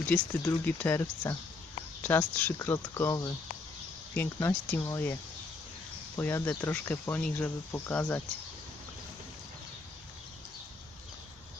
22 czerwca. Czas trzykrotkowy. Piękności moje. Pojadę troszkę po nich, żeby pokazać.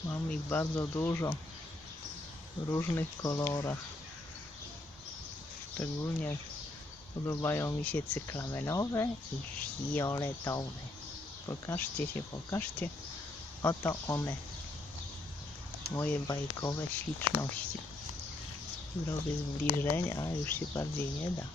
Mam ich bardzo dużo. W różnych kolorach. Szczególnie podobają mi się cyklamenowe i fioletowe. Pokażcie się, pokażcie. Oto one. Moje bajkowe śliczności. Zrobię zbliżenia, a już się bardziej nie da.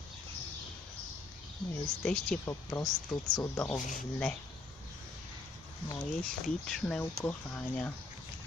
No jesteście po prostu cudowne. Moje śliczne ukochania.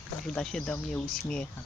Każda się do mnie uśmiecha.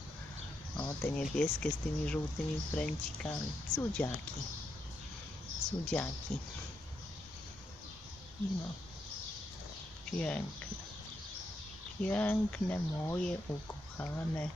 O, te niebieskie z tymi żółtymi pręcikami. Cudziaki. Cudziaki. No. Piękne. Piękne moje ukochane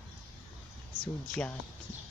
cudziaki.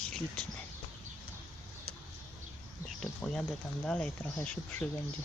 Śliczne. Jeszcze pojadę tam dalej, trochę szybszy będzie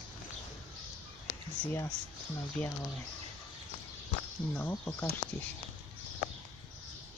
zjazd na białe. No, pokażcie się.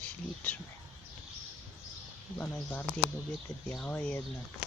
Śliczne. Chyba najbardziej lubię te białe jednak.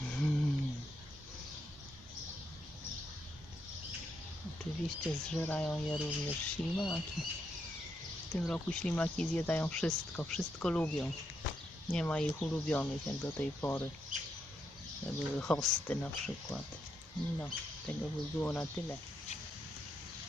Mm. Oczywiście zżerają je również ślimaki. W tym roku ślimaki zjadają wszystko, wszystko lubią. Nie ma ich ulubionych jak do tej pory. Jak były hosty na przykład. No, tego by było na tyle.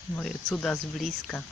Moje cuda z bliska.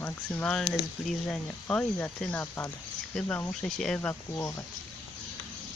Maksymalne zbliżenie. Oj, zaczyna padać. Chyba muszę się ewakuować.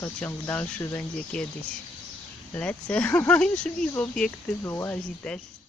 Pociąg dalszy będzie kiedyś. Lecę, już mi w obiektyw wyłazi deszcz.